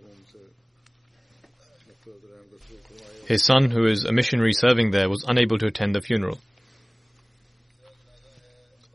His son, who is a missionary serving there, was unable to attend the funeral.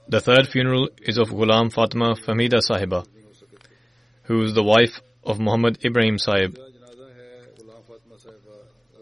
The third funeral is of Ghulam Fatima Famida Sahiba, who is the wife of Muhammad Ibrahim Sahib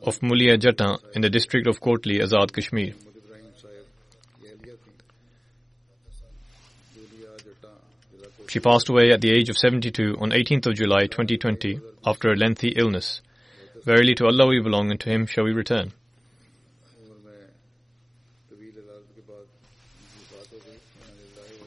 of Mulia Jatta in the district of Kotli, Azad Kashmir. She passed away at the age of 72 on 18th of July 2020 after a lengthy illness. Verily to Allah we belong and to Him shall we return.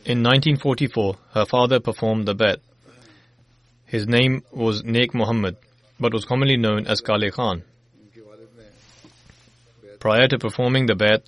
In 1944, her father performed the bayt. His name was Naik Muhammad, but was commonly known as Kale Khan. Prior to performing the bayt,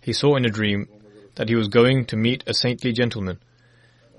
he saw in a dream that he was going to meet a saintly gentleman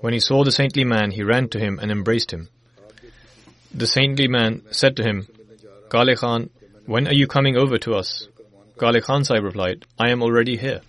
when he saw the saintly man, he ran to him and embraced him. The saintly man said to him, Kale Khan, when are you coming over to us? Kale Khan Sahib replied, I am already here.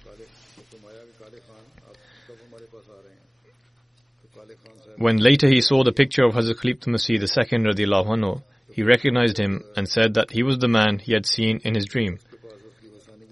When later he saw the picture of Hazrat Khalifa Masih II anhu, he recognized him and said that he was the man he had seen in his dream.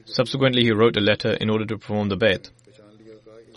Subsequently, he wrote a letter in order to perform the bayt.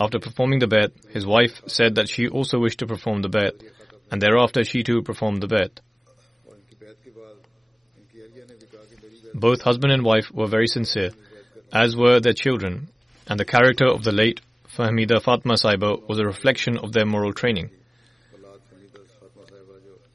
After performing the bayt, his wife said that she also wished to perform the bayt, and thereafter she too performed the bayt. Both husband and wife were very sincere, as were their children, and the character of the late Fahmida Fatma Saiba was a reflection of their moral training.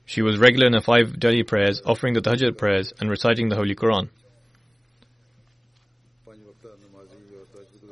She was regular in her five daily prayers, offering the Tahajjud prayers, and reciting the Holy Quran.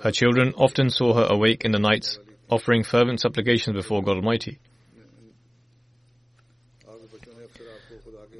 Her children often saw her awake in the nights, offering fervent supplications before God Almighty.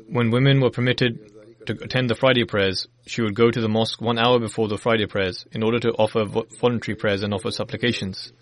When women were permitted to attend the Friday prayers, she would go to the mosque one hour before the Friday prayers in order to offer voluntary prayers and offer supplications.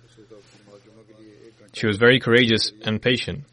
She was very courageous and patient.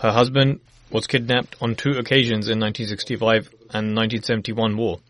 Her husband was kidnapped on two occasions in 1965 and 1971 war.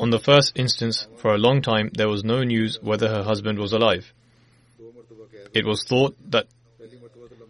On the first instance, for a long time, there was no news whether her husband was alive. It was thought that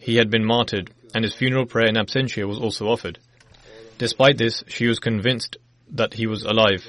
he had been martyred, and his funeral prayer in absentia was also offered. Despite this, she was convinced that he was alive,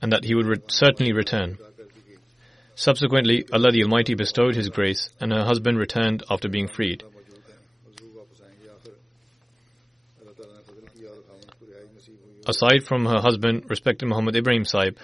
and that he would re- certainly return. Subsequently, Allah the Almighty bestowed His grace, and her husband returned after being freed. Aside from her husband, respected Muhammad Ibrahim Saib,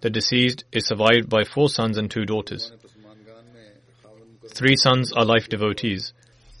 the deceased is survived by four sons and two daughters. Three sons are life devotees.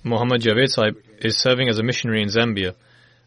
Muhammad Javed Saib is serving as a missionary in Zambia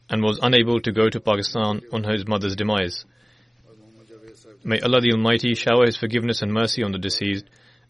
and was unable to go to Pakistan on his mother's demise. May Allah the Almighty shower His forgiveness and mercy on the deceased,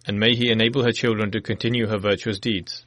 and may He enable her children to continue her virtuous deeds.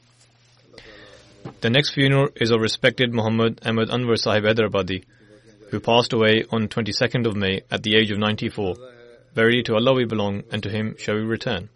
The next funeral is of respected Muhammad Ahmad Anwar Sahib Hyderabadi, who passed away on 22nd of May at the age of 94. Verily to Allah we belong, and to Him shall we return.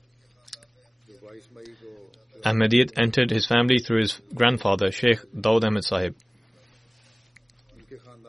Ahmadiyyat entered his family through his grandfather, Sheikh Daud Ahmed Sahib.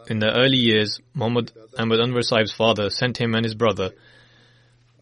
In the early years, Muhammad Ahmad Anwar Sahib's father sent him and his brother,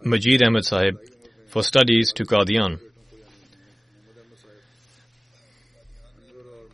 Majid Ahmad Sahib, for studies to Qadian.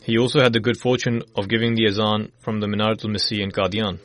He also had the good fortune of giving the azan from the Minaratul Masih in Qadian.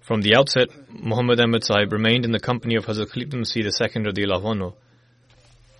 From the outset, Muhammad Ahmad Sahib remained in the company of Hazrat Khalifatul Masih II radiallahu anhu.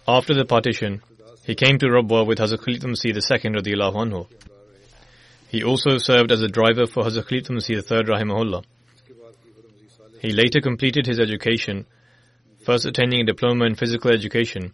After the partition, he came to Rabwa with Hazrat Khalifatul Masih II radiallahu anhu. He also served as a driver for Hazrat Khalifatul Masih III rahimahullah. He later completed his education, first attaining a diploma in physical education,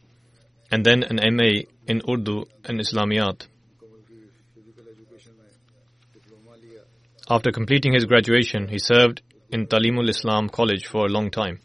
and then an MA in Urdu and Islamiyat. After completing his graduation, he served in Talimul Islam College for a long time.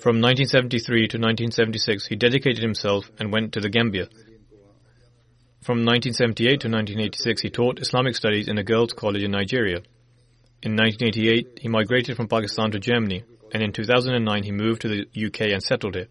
From 1973 to 1976, he dedicated himself and went to the Gambia. From 1978 to 1986, he taught Islamic studies in a girls' college in Nigeria. In 1988, he migrated from Pakistan to Germany, and in 2009, he moved to the UK and settled here.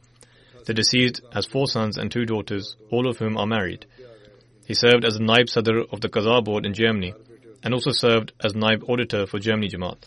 The deceased has four sons and two daughters, all of whom are married. He served as the Naib Sadr of the Qaza Board in Germany and also served as Naib Auditor for Germany Jamaat.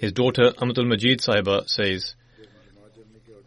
His daughter Amatul Majid Sahiba says,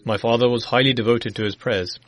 My father was highly devoted to his prayers.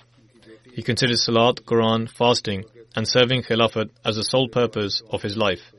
He considered Salat, Quran, fasting, and serving Khilafat as the sole purpose of his life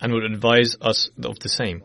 and would advise us of the same.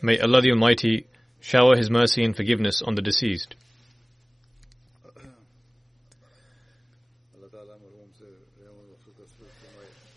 May Allah the Almighty shower His mercy and forgiveness on the deceased.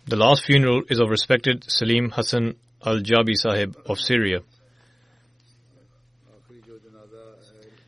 The last funeral is of respected Salim Hassan Al Jabi Sahib of Syria.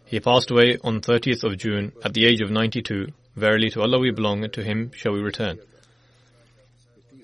He passed away on 30th of June at the age of 92. Verily to Allah we belong, and to Him shall we return.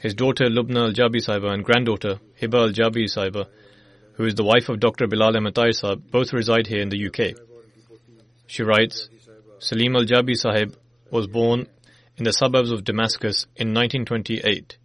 His daughter Lubna Al Jabi Sahiba and granddaughter Hiba Al Jabi Sahiba, who is the wife of Dr. Bilal Ahmed Sahib, both reside here in the UK. She writes, Salim Al Jabi Sahib was born in the suburbs of Damascus in 1928.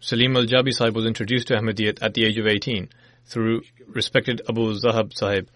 Salim al Jabi Sahib was introduced to Ahmadiyyat at the age of 18 through respected Abu Zahab Sahib,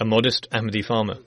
a modest Ahmadi farmer.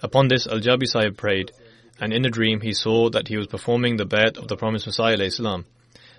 Upon this, Al Jabi Sahib prayed, and in a dream he saw that he was performing the bayat of the promised Messiah.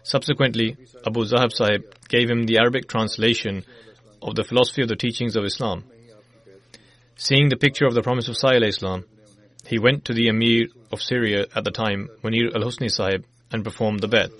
Subsequently, Abu Zahab Sahib gave him the Arabic translation of the philosophy of the teachings of Islam. Seeing the picture of the promise of Messiah Islam, he went to the Emir of Syria at the time, Munir al Husni Sahib, and performed the bayat.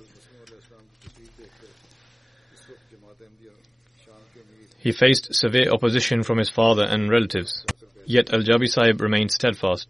He faced severe opposition from his father and relatives, yet Al Jabi Sahib remained steadfast.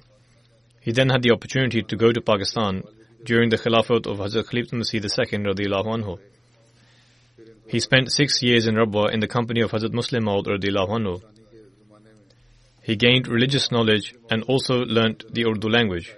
He then had the opportunity to go to Pakistan during the Khilafat of Hazrat Khalifatul Masih II radiallahu anhu. He spent six years in Rabwa in the company of Hazrat Musleh Maud radiallahu anhu. He gained religious knowledge and also learnt the Urdu language.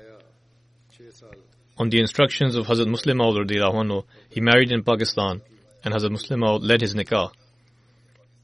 On the instructions of Hazrat Musleh Maud radiallahu anhu, he married in Pakistan and Hazrat Musleh Maud led his nikah.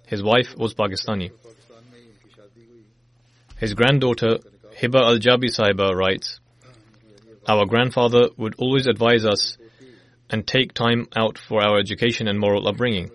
His wife was Pakistani. His granddaughter, Hiba Al Jabi Sahiba, writes Our grandfather would always advise us and take time out for our education and moral upbringing.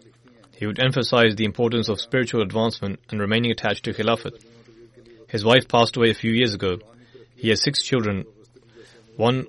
He would emphasize the importance of spiritual advancement and remaining attached to Khilafat. His wife passed away a few years ago. He has six children. One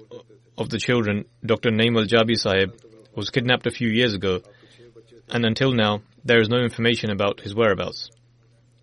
of the children, Dr. Naim Al Jabi Sahib, was kidnapped a few years ago, and until now, there is no information about his whereabouts.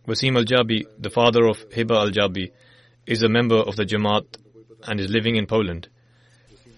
Wasim al Jabi, the father of Hiba al Jabi, is a member of the Jamaat and is living in Poland.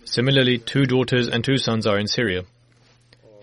Similarly, two daughters and two sons are in Syria.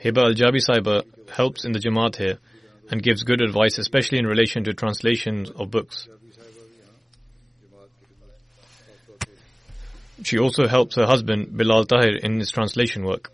Hiba al Jabi Saiba helps in the Jamaat here and gives good advice, especially in relation to translations of books. She also helps her husband, Bilal Tahir, in his translation work.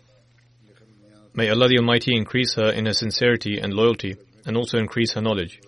May Allah the Almighty increase her in her sincerity and loyalty and also increase her knowledge.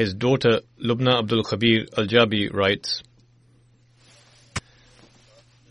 His daughter Lubna Abdul Khabir Al Jabi writes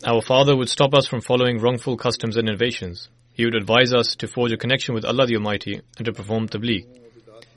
Our father would stop us from following wrongful customs and innovations. He would advise us to forge a connection with Allah the Almighty and to perform tabligh.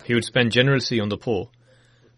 He would spend generously on the poor.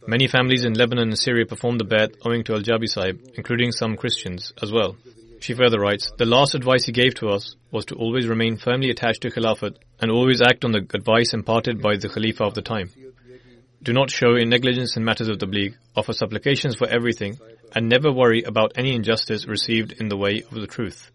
Many families in Lebanon and Syria performed the bayat owing to Al Jabi Sahib, including some Christians as well. She further writes, The last advice he gave to us was to always remain firmly attached to Khilafat and always act on the advice imparted by the Khalifa of the time. Do not show in negligence in matters of the tabligh, offer supplications for everything, and never worry about any injustice received in the way of the truth.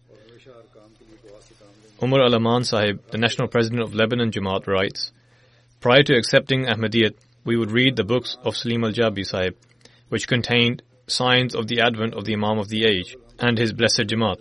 Umar Al-Aman Sahib, the national president of Lebanon Jamaat, writes, Prior to accepting Ahmadiyyat, we would read the books of Salim Al-Jabi Sahib, which contained signs of the advent of the Imam of the age and his blessed Jamaat.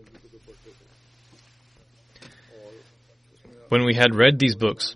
When we had read these books,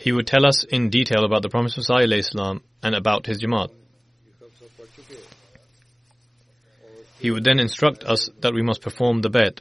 he would tell us in detail about the Promised Messiah and about his Jamaat. He would then instruct us that we must perform the bayt.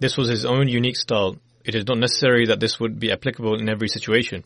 This was his own unique style. It is not necessary that this would be applicable in every situation.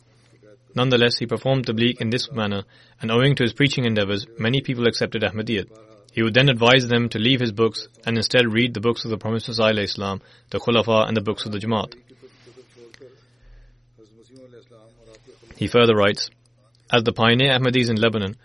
Nonetheless, he performed tabligh in this manner, and owing to his preaching endeavors, many people accepted Ahmadiyyat. He would then advise them to leave his books and instead read the books of the Promised Messiah the Khulafa, and the books of the Jamaat. He further writes, As the pioneer Ahmadis in Lebanon,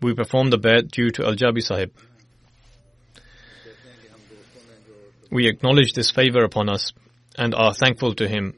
we performed the bayt due to Al Jabi Sahib. We acknowledge this favor upon us and are thankful to him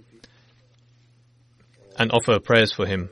and offer prayers for him.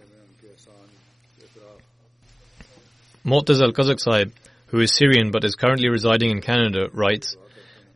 Mu'taz al Kazak Sahib, who is Syrian but is currently residing in Canada, writes,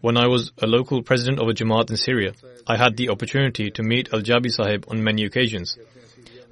When I was a local president of a Jamaat in Syria, I had the opportunity to meet Al Jabi Sahib on many occasions.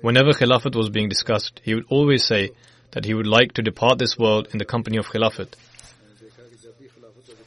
Whenever Khilafat was being discussed, he would always say that he would like to depart this world in the company of Khilafat.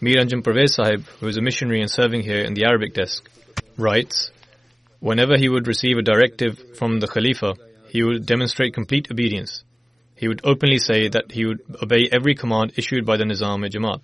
Mir Anjum Sahib, who is a missionary and serving here in the Arabic desk, writes, Whenever he would receive a directive from the Khalifa, he would demonstrate complete obedience. He would openly say that he would obey every command issued by the Nizam-e Jamaat.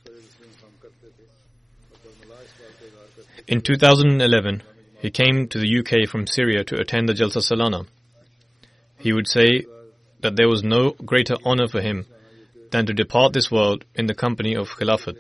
In 2011, he came to the UK from Syria to attend the Jalsa Salana. He would say that there was no greater honor for him than to depart this world in the company of Khilafat.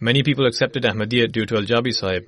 Many people accepted Ahmadiyyat due to Al-Jabi Sahib,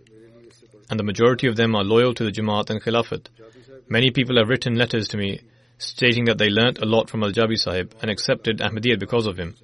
and the majority of them are loyal to the Jamaat and Khilafat. Many people have written letters to me stating that they learnt a lot from Al-Jabi Sahib and accepted Ahmadiyyat because of him.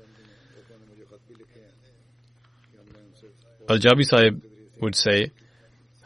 Al-Jabi Sahib would say,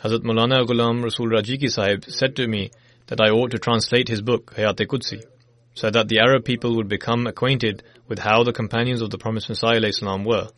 Hazrat Maulana Ghulam Rasul Rajiki Sahib said to me that I ought to translate his book, Hayat Qudsi, so that the Arab people would become acquainted with how the companions of the Promised Messiah were.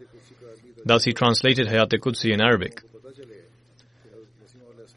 Thus he translated Hayat Qudsi in Arabic.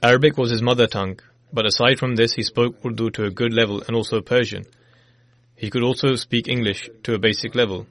Arabic was his mother tongue, but aside from this, he spoke Urdu to a good level and also Persian. He could also speak English to a basic level.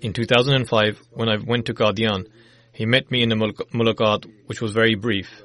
In 2005, when I went to Qadian, he met me in a mulaqat which was very brief,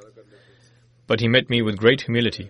but he met me with great humility.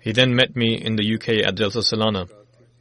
He then met me in the UK at Jalsa Salana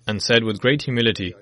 and said with great humility,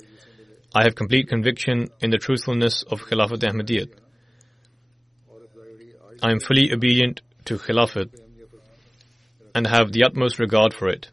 I have complete conviction in the truthfulness of Khilafat Ahmadiyyat. I am fully obedient to Khilafat and have the utmost regard for it.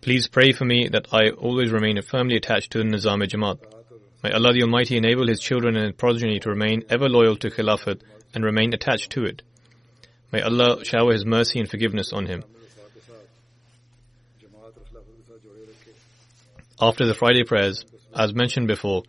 Please pray for me that I always remain firmly attached to the Nizam e Jamaat. May Allah the Almighty enable His children and His progeny to remain ever loyal to Khilafat and remain attached to it. May Allah shower His mercy and forgiveness on him. After the Friday prayers, as mentioned before,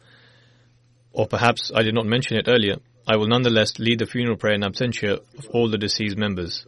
or perhaps I did not mention it earlier, I will nonetheless lead the funeral prayer in absentia of all the deceased members.